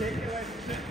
Oh,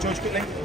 George, quickly.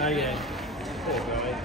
Oh yeah. Poor guy.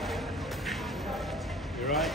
You right?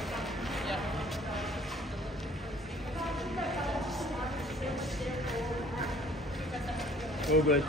All good.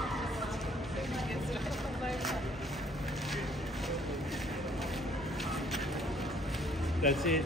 That's it.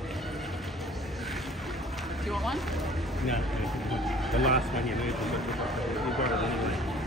Do you want one? No, the last one you moved, you got it anyway.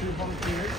Two volunteers,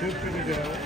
two pretty girls.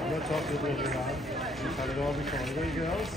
I'm not talking about the around. We've had it all before. Where girls?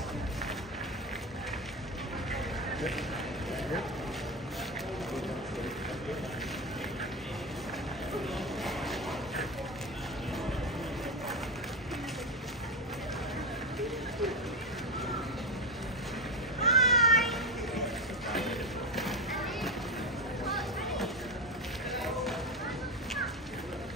Yep.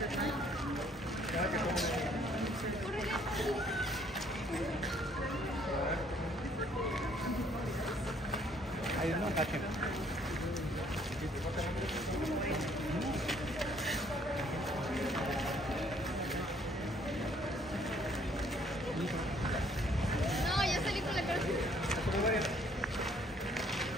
Thank you.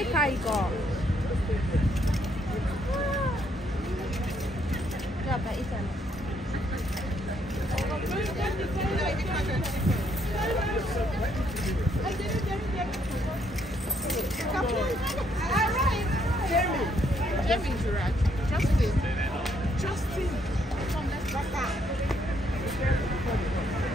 ini kak Iko?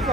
I'm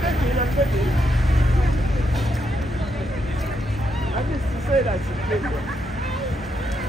taking. I'm taking. I just say that you take one.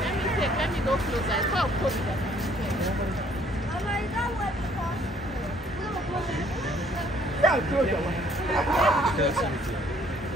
Let me see. Let me go closer. Come closer. Come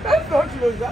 That's not closer.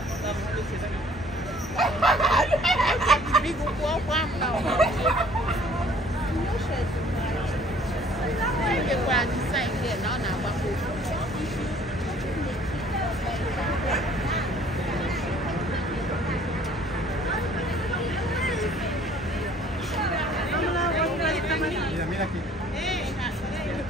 Thank you.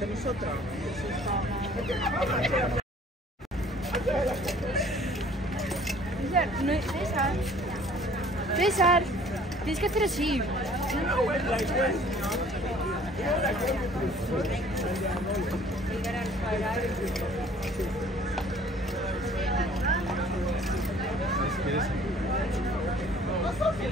de nosotros. César, no, César. César, tienes que hacer así.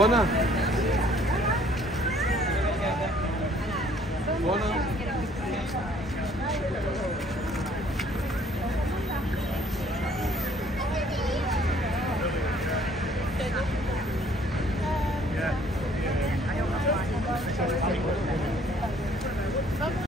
我呢？